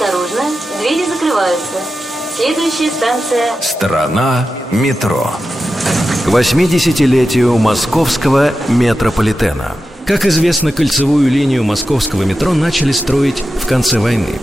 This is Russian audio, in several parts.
Осторожно, двери закрываются. Следующая станция... Страна метро. К 80-летию московского метрополитена. Как известно, кольцевую линию московского метро начали строить в конце войны.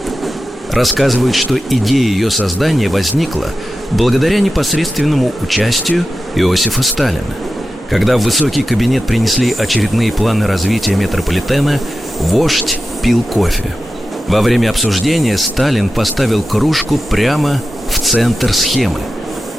Рассказывают, что идея ее создания возникла благодаря непосредственному участию Иосифа Сталина. Когда в высокий кабинет принесли очередные планы развития метрополитена, вождь пил кофе. Во время обсуждения Сталин поставил кружку прямо в центр схемы.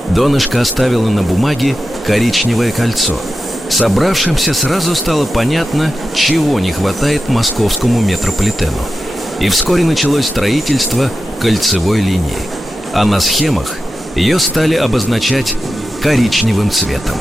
Донышко оставило на бумаге коричневое кольцо. Собравшимся сразу стало понятно, чего не хватает московскому метрополитену. И вскоре началось строительство кольцевой линии. А на схемах ее стали обозначать коричневым цветом.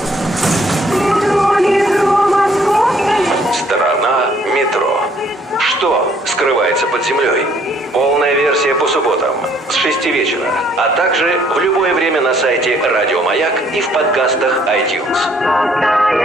Страна метро. Что скрывается под землей? Полная версия по субботам с 6 вечера, а также в любое время на сайте Радио Маяк и в подкастах iTunes.